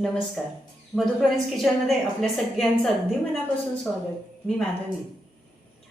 नमस्कार. मधुप्रवेश किचनमध्ये आपल्या सगळ्यांचं अगदी मनापासून स्वागत. मी माधवी.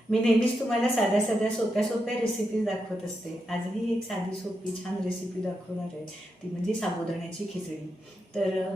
मी नेहमीच तुम्हाला साध्या साध्या सोप्या सोप्या रेसिपी दाखवत असते. आजही एक साधी सोपी छान रेसिपी दाखवणार आहे. ती म्हणजे साबुदाण्याची खिचडी. तर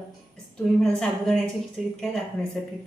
तुम्ही म्हणाल साबुदाण्याची खिचडीत काय दाखवण्यासाठी?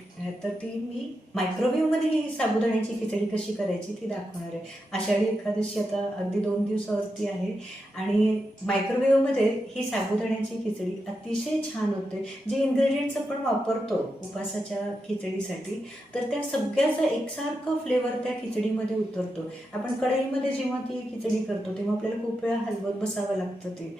तर ती मी मायक्रोवेव्हमध्ये ही साबुदाण्याची खिचडी कशी करायची ती दाखवणार आहे. आषाढी एकादशी आता अगदी दोन दिवसावरती आहे. आणि मायक्रोवेव्हमध्ये ही साबुदाण्याची खिचडी अतिशय छान होते. जे इन्ग्रेडियंट्स आपण वापरतो उपासाच्या खिचडीसाठी तर त्या सगळ्याचा एकसारखं फ्लेवर त्या खिचडीमध्ये उतरतो. आपण कढईमध्ये जेव्हा ती खिचडी करतो तेव्हा आपल्याला खूप वेळा हलवत बसावं लागतं ते.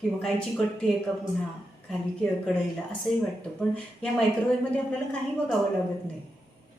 किंवा काय चिकटते आहे का पुन्हा खाली कि कढईला? असंही वाटतं. पण या मायक्रोवेव्हमध्ये आपल्याला काही बघावं लागत नाही.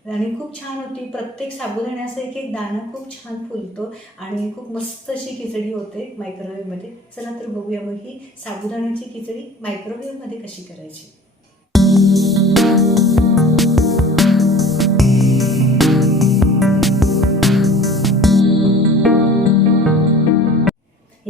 आणि खूप छान होती. प्रत्येक साबुदाण्याचा एक एक दाणा खूप छान फुलतो आणि खूप मस्त अशी खिचडी होते मायक्रोवेव्हमध्ये चला तर बघूया मग ही साबुदाण्याची खिचडी मायक्रोवेव्हमध्ये कशी करायची.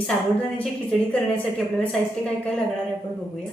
ही साबुदाण्याची खिचडी करण्यासाठी आपल्याला साहित्य काय काय लागणार आहे आपण बघूया.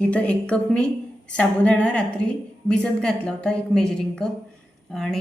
इथं एक कप मी साबुदाणा रात्री भिजत घातला होता एक मेजरिंग कप आणि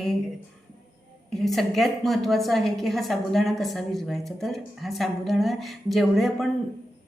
हे सगळ्यात महत्त्वाचं आहे की हा साबुदाणा कसा भिजवायचा? तर हा साबुदाणा जेवढे आपण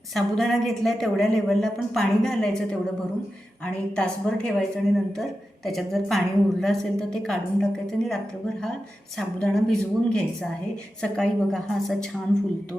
साबुदाणा घेतला आहे तेवढ्या लेवलला आपण पाणी घालायचं तेवढं भरून आणि एक तासभर ठेवायचं आणि नंतर त्याच्यात जर पाणी उरलं असेल तर ते काढून टाकायचं आणि रात्रभर हा साबुदाणा भिजवून घ्यायचा आहे. सकाळी बघा हा असा छान फुलतो.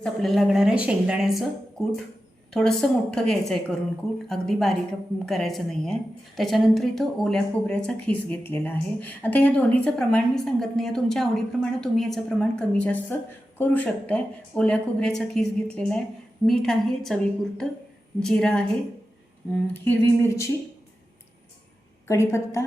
आपल्याला लागणार आहे शेंगदाण्याचं कूट. थोडंसं मोठं घ्यायचं आहे करून कूट. अगदी बारीक करायचं नाही आहे त्याच्यानंतर इथं ओल्या खोबऱ्याचा खीस घेतलेला आहे. आता ह्या दोन्हीचं प्रमाण मी सांगत नाही. आहे तुमच्या आवडीप्रमाणे तुम्ही याचं प्रमाण कमी जास्त करू शकताय. ओल्या खोबऱ्याचा खीस घेतलेला आहे. मीठ आहे चवीपुरतं. जिरा आहे. हिरवी मिरची. कढीपत्ता.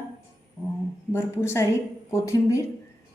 भरपूर सारी कोथिंबीर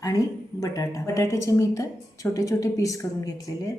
आणि बटाटा. बटाट्याचे मी इथं छोटे छोटे पीस करून घेतलेले आहेत.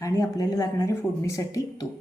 आणि आपल्याला लागणारे फोडणीसाठी तूप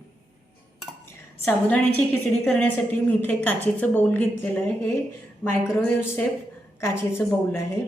साबुदाण्याची खिचडी करण्यासाठी मी इथे काचेचं बाऊल घेतलेलं आहे. हे मायक्रोवेव्ह सेफ काचेचं बाऊल आहे.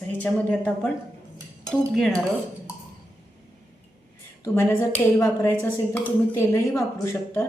तर ह्याच्यामध्ये आता आपण तूप घेणार आहोत. तुम्हाला जर तेल वापरायचं असेल तर तुम्ही तेलही वापरू शकता.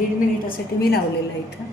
दीड मिनिटासाठी मी लावलेला आहे इथं.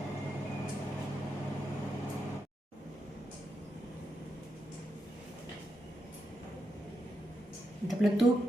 आपलं तूप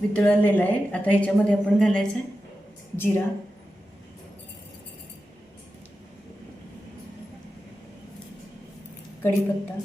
वितळलेलं आहे. आता ह्याच्यामध्ये आपण घालायचं आहे जिरा. कढीपत्ता.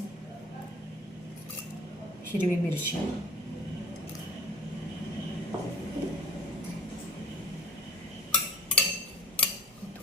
हिरवी मिरची.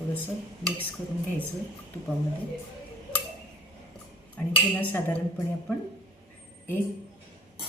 थोडंसं मिक्स करून घ्यायचं तुपामध्ये. आणि पुन्हा साधारणपणे आपण एक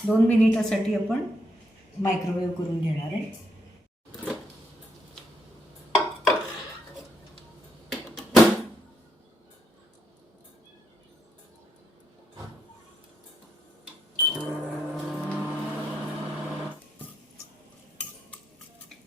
दोन मिनिटासाठी आपण मायक्रोवेव्ह करून घेणार आहे.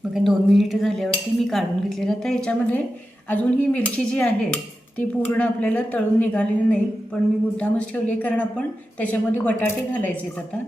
मग दोन मिनिटं झाल्यावरती मी काढून घेतलेलं तर ह्याच्यामध्ये अजून ही मिरची जी आहे ती पूर्ण आपल्याला तळून निघालेली नाही पण मी मुद्दामच ठेवली आहे कारण आपण त्याच्यामध्ये बटाटे घालायचे आहेत आता.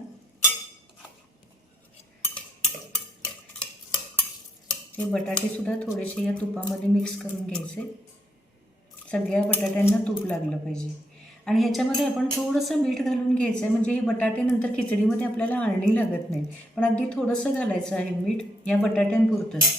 हे बटाटेसुद्धा थोडेसे या तुपामध्ये मिक्स करून घ्यायचे. सगळ्या बटाट्यांना तूप लागलं पाहिजे. आणि ह्याच्यामध्ये आपण थोडंसं मीठ घालून घ्यायचं आहे म्हणजे हे बटाटे नंतर खिचडीमध्ये आपल्याला आळणी लागत नाही. पण अगदी थोडंसं घालायचं आहे मीठ या बटाट्यांपुरतंच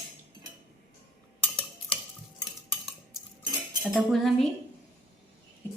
आता पुन्हा मी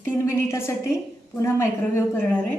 तीन मिनिटासाठी पुन्हा मायक्रोवेव्ह करणार आहे.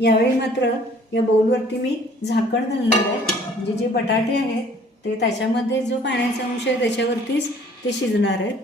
यावेळी मात्र या बाऊलवरती मी झाकण घालणार आहे. म्हणजे जे बटाटे आहेत ते त्याच्यामध्ये जो पाण्याचा अंश आहे त्याच्यावरतीच ते शिजणार आहेत.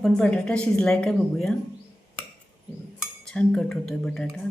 आपण बटाटा शिजलाय काय बघूया. छान कट होतो आहे बटाटा.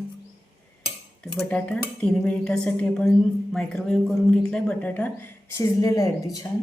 तर बटाटा तीन मिनिटासाठी आपण मायक्रोवेव्ह करून घेतला आहे बटाटा शिजलेला आहे अगदी छान.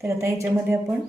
तर आता याच्यामध्ये आपण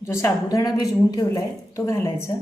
जो साबुदाणा भिजवून ठेवला आहे तो घालायचा.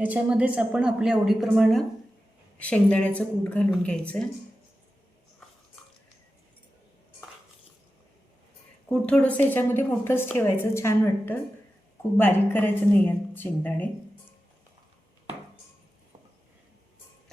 याच्यामध्येच आपण आपल्या आवडीप्रमाणे शेंगदाण्याचं कूट घालून घ्यायचं. कूट थोडंसं याच्यामध्ये मोठंच ठेवायचं छान वाटतं. खूप बारीक करायचं नाही आहे शेंगदाणे.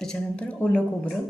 त्याच्यानंतर ओलं खोबरं.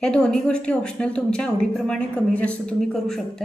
ह्या दोन्ही गोष्टी ऑप्शनल तुमच्या आवडीप्रमाणे कमी जास्त तुम्ही करू शकता.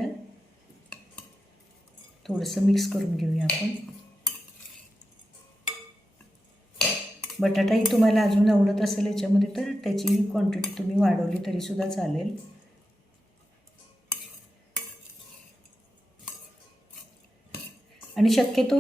थोडंसं मिक्स करून घेऊया आपण. बटाटाही तुम्हाला अजून आवडत असेल याच्यामध्ये तर त्याची क्वांटिटी तुम्ही वाढवली तरीसुद्धा चालेल. आणि शक्यतो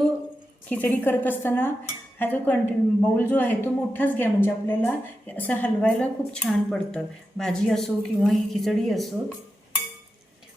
खिचडी करत असताना हा जो कंटि बाऊल जो आहे तो मोठाच घ्या म्हणजे आपल्याला असं हलवायला खूप छान पडतं. भाजी असो किंवा ही खिचडी असो.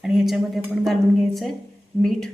आणि ह्याच्यामध्ये आपण घालून घ्यायचं आहे मीठ.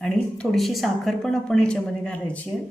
आणि थोडीशी साखर पण आपण ह्याच्यामध्ये घालायची आहे.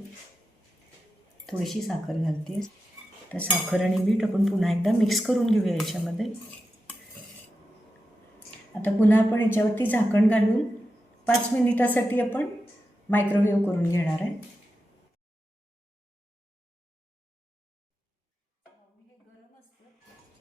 थोडीशी साखर घालते तर साखर आणि मीठ आपण पुन्हा एकदा मिक्स करून घेऊया याच्यामध्ये. आता पुन्हा आपण याच्यावरती झाकण घालून पाच मिनिटासाठी आपण मायक्रोवेव्ह करून घेणार आहे.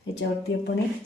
याच्यावरती आपण एक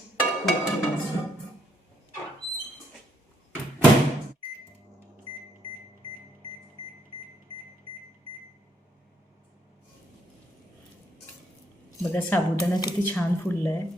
बघा साबुदाणा किती छान फुलला आहे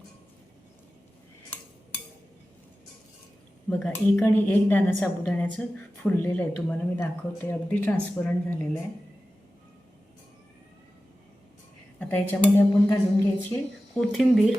बघा एक आणि एक दाना साबुदाण्याचं फुललेलं आहे. तुम्हाला मी दाखवते. अगदी ट्रान्सपरंट झालेलं आहे. आता याच्यामध्ये आपण घालून घ्यायची कोथिंबीर.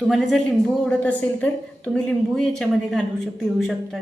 तुम्हाला जर लिंबू आवडत असेल तर तुम्ही लिंबूही याच्यामध्ये घालू शक पिळू शकता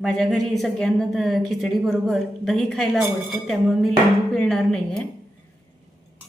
माझ्या घरी सगळ्यांना द खिचडीबरोबर दही खायला आवडतं त्यामुळे मी लिंबू पिळणार नाही आहे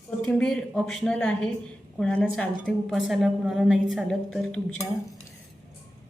कोथिंबीर ऑप्शनल आहे. कोणाला चालते उपासाला कोणाला नाही चालत तर तुमच्या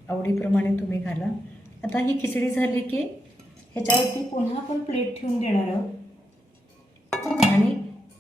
आवडीप्रमाणे तुम्ही घाला. आता ही खिचडी झाली की ह्याच्यावरती पुन्हा आपण प्लेट ठेवून देणार आहोत. आणि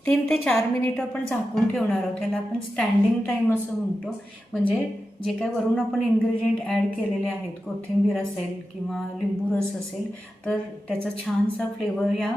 तीन ते चार मिनिटं आपण झाकून ठेवणार आहोत. त्याला आपण स्टँडिंग टाईम असं म्हणतो. म्हणजे जे काय वरून आपण इन्ग्रेडियंट ॲड केलेले आहेत कोथिंबीर असेल किंवा लिंबू रस असेल तर त्याचा छानसा फ्लेवर या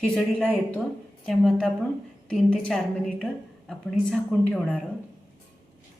खिचडीला येतो. त्यामुळे आता आपण तीन ते चार मिनिटं आपण हे झाकून ठेवणार आहोत.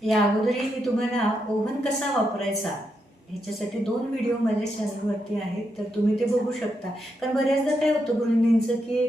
या अगोदरही मी तुम्हाला ओव्हन कसा वापरायचा ह्याच्यासाठी दोन व्हिडिओ माझ्या चॅनलवरती आहेत तर तुम्ही ते बघू शकता. कारण बऱ्याचदा काय होतं गृहिणींचं की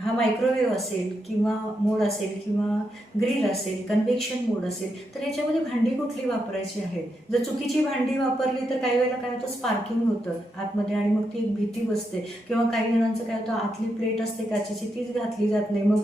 हा मायक्रोवेव्ह असेल किंवा मोड असेल किंवा ग्रिल असेल कन्व्हेक्शन मोड असेल तर याच्यामध्ये भांडी कुठली वापरायची आहेत? जर चुकीची भांडी वापरली तर काही वेळेला काय होतं? स्पार्किंग होतं आतमध्ये आणि मग ती एक भीती बसते. किंवा काही जणांचं काय होतं आतली प्लेट असते काचेची तीच घातली जात नाही. मग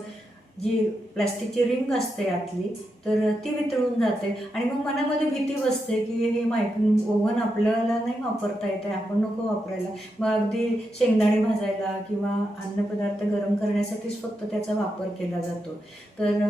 जी प्लॅस्टिकची रिंग असते आतली तर ती वितळून जाते. आणि मग मनामध्ये भीती बसते की हे मायक ओव्हन आपल्याला नाही वापरता येते आपण नको वापरायला. मग अगदी शेंगदाणे भाजायला किंवा अन्नपदार्थ गरम करण्यासाठीच फक्त त्याचा वापर केला जातो. तर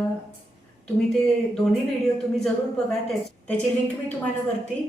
तुम्ही ते दोन्ही व्हिडिओ तुम्ही जरूर बघा. त्या त्याची लिंक मी तुम्हाला वरती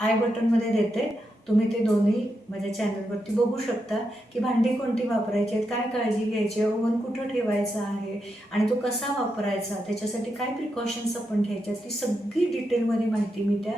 आय बटनमध्ये देते. तुम्ही ते दोन्ही माझ्या चॅनलवरती बघू शकता की भांडी कोणती वापरायची आहेत काय काळजी घ्यायची आहे ओव्हन कुठं ठेवायचा आहे आणि तो कसा वापरायचा त्याच्यासाठी काय प्रिकॉशन्स आपण घ्यायच्या ती सगळी डिटेलमध्ये माहिती मी त्या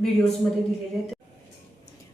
व्हिडिओजमध्ये दिलेली आहे.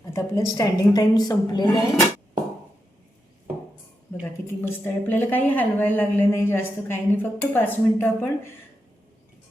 आता आपलं स्टँडिंग टाईम संपलेला आहे. बघा किती मस्त आहे. आपल्याला काही हलवायला लागलं नाही जास्त काही नाही. फक्त पाच मिनटं आपण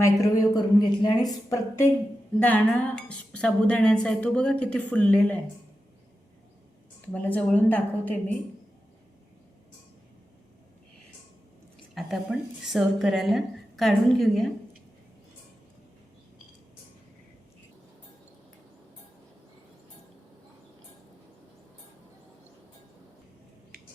मायक्रोवेव्ह करून घेतले आणि प्रत्येक दाणा साबुदाण्याचा आहे तो बघा किती फुललेला आहे. तुम्हाला जवळून दाखवते मी. आता आपण सर्व करायला काढून घेऊया.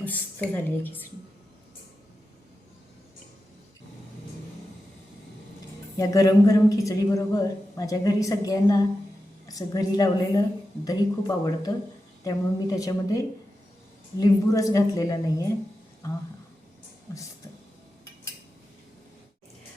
मस्त झाली आहे खिचडी. या गरम गरम खिचडीबरोबर माझ्या घरी सगळ्यांना असं घरी लावलेलं दही खूप आवडतं. त्यामुळे मी त्याच्यामध्ये लिंबू रस घातलेला नाही आहे हां मस्त.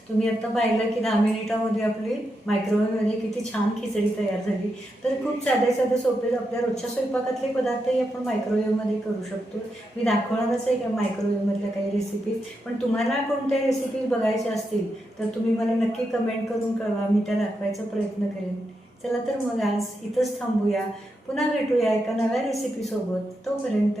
तुम्ही आता पाहिलं की दहा मिनिटामध्ये आपली मायक्रोवेव्हमध्ये किती छान खिचडी तयार झाली. तर खूप साधे साधे सोपे आपल्या रोजच्या स्वयंपाकातले पदार्थही आपण मायक्रोवेव्हमध्ये करू शकतो. मी दाखवणारच आहे का मायक्रोवेव्हमधल्या काही रेसिपीज पण तुम्हाला कोणत्या रेसिपीज बघायच्या असतील तर तुम्ही मला नक्की कमेंट करून कळवा. मी त्या दाखवायचा प्रयत्न करेन. चला तर मग आज इथंच थांबूया. पुन्हा भेटूया एका नव्या रेसिपीसोबत तोपर्यंत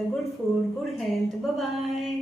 good food good health bye